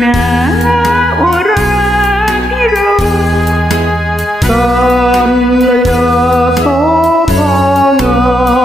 หนาอุราพิรมกานละยาโสภางา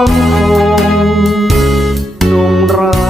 มองนงรา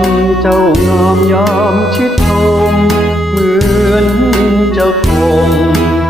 มเจ้างามยามชิดชม เหมือนเจ้าคง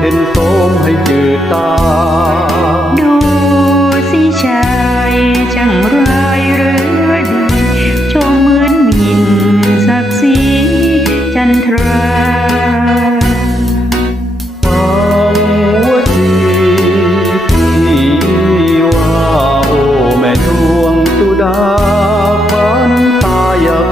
เห็นโสมให้จืดตา ดูสิชายจังรา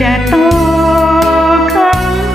จะโตค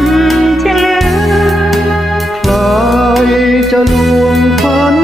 ำจะลืมใครจะลวงฝัน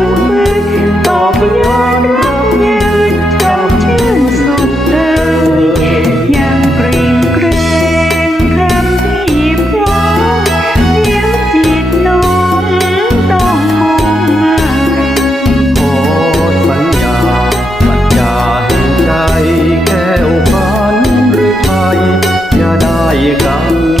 一张。